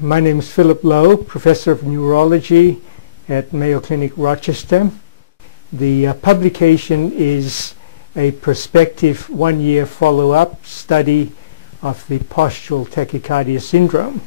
my name is Phillip Low, Professor of Neurology at Mayo Clinic Rochester. The uh, publication is a prospective one-year follow-up study of the postural tachycardia syndrome.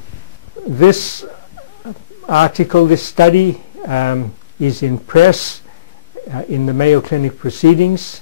This article, this study, um, is in press uh, in the Mayo Clinic Proceedings,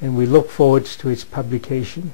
and we look forward to its publication.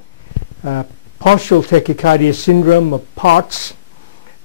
Uh, postural tachycardia syndrome, or POTS,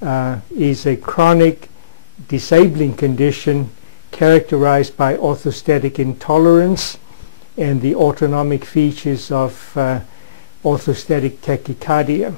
uh, is a chronic disabling condition characterized by orthostatic intolerance and the autonomic features of uh, orthostatic tachycardia.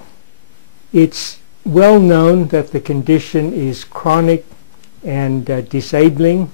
It's well known that the condition is chronic and uh, disabling.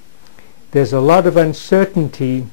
There's a lot of uncertainty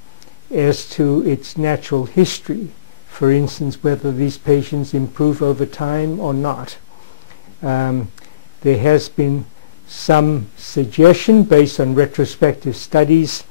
as to its natural history. For instance, whether these patients improve over time or not. Um, there has been some suggestion based on retrospective studies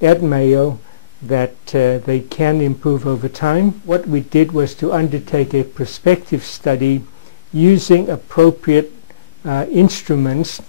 at Mayo that uh, they can improve over time. What we did was to undertake a prospective study using appropriate uh, instruments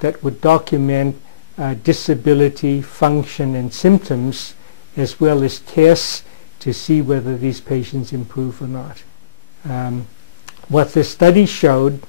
that would document uh, disability, function, and symptoms, as well as tests to see whether these patients improve or not. Um, what the study showed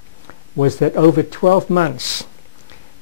was that over 12 months,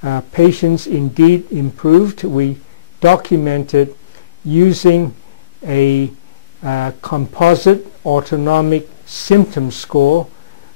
uh, patients indeed improved. We documented using a uh, composite autonomic symptom score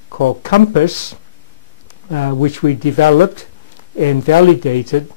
called COMPASS, uh, which we developed and validated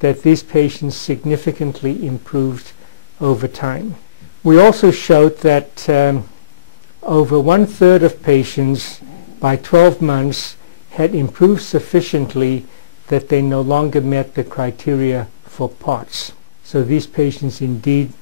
that these patients significantly improved over time. We also showed that um, over one-third of patients by 12 months had improved sufficiently that they no longer met the criteria for POTS. So these patients indeed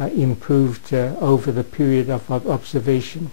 uh, improved uh, over the period of, of observation.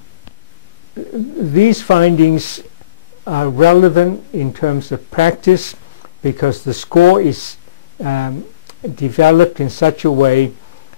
These findings are relevant in terms of practice because the score is um, developed in such a way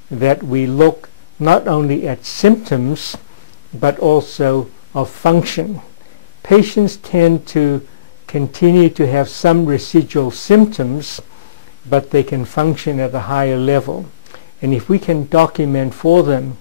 that we look not only at symptoms but also of function. Patients tend to continue to have some residual symptoms but they can function at a higher level. And if we can document for them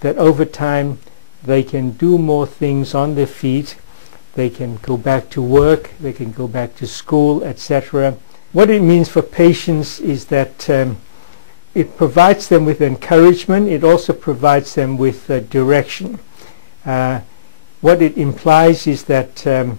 that over time they can do more things on their feet, they can go back to work, they can go back to school, etc. What it means for patients is that um, it provides them with encouragement, it also provides them with uh, direction. Uh, what it implies is that um,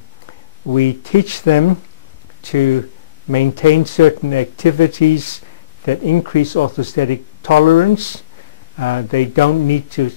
we teach them to maintain certain activities that increase orthostatic tolerance. Uh, they don't need to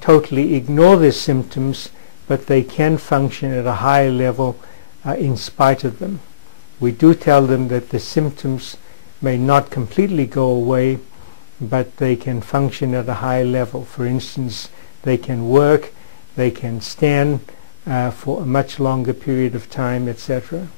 totally ignore their symptoms, but they can function at a higher level uh, in spite of them. We do tell them that the symptoms may not completely go away, but they can function at a higher level. For instance, they can work, they can stand uh, for a much longer period of time, etc.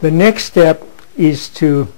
The next step is to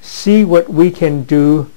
see what we can do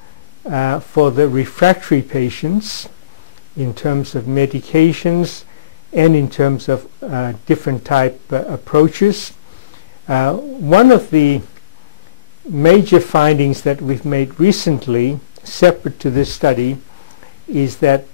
uh, for the refractory patients in terms of medications and in terms of uh, different type uh, approaches. Uh, one of the major findings that we've made recently, separate to this study, is that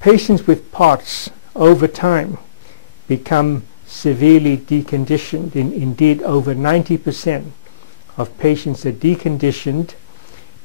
patients with POTS over time become severely deconditioned. In, indeed, over 90 percent of patients are deconditioned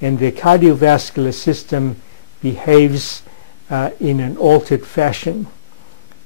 and their cardiovascular system behaves uh, in an altered fashion,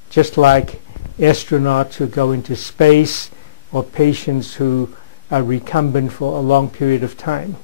just like astronauts who go into space or patients who are recumbent for a long period of time.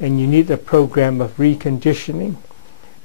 And you need a program of reconditioning.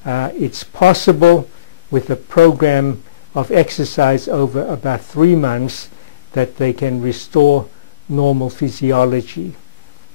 Uh, it's possible with a program of exercise over about three months that they can restore normal physiology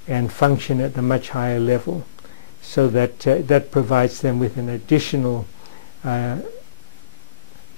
and function at a much higher level so that uh, that provides them with an additional uh,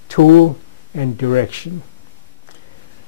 tool and direction.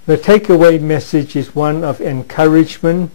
The takeaway message is one of encouragement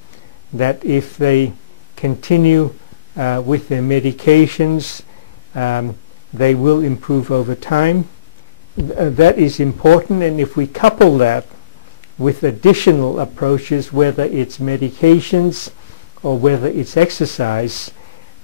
that if they continue uh, with their medications, um, they will improve over time. Th that is important and if we couple that with additional approaches, whether it's medications or whether it's exercise,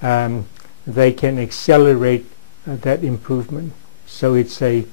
um, they can accelerate uh, that improvement. So it's a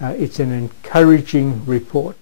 uh, it's an encouraging report.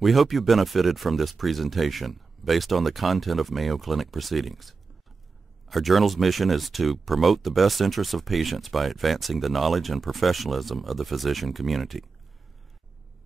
We hope you benefited from this presentation based on the content of Mayo Clinic proceedings. Our journal's mission is to promote the best interests of patients by advancing the knowledge and professionalism of the physician community.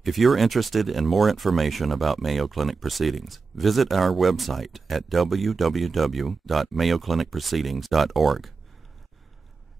If you're interested in more information about Mayo Clinic proceedings, visit our website at www.mayoclinicproceedings.org.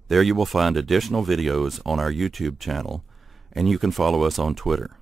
There you will find additional videos on our YouTube channel, and you can follow us on Twitter.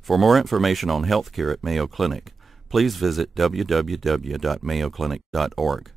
For more information on healthcare at Mayo Clinic, please visit www.mayoclinic.org.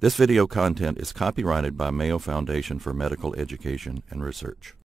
This video content is copyrighted by Mayo Foundation for Medical Education and Research.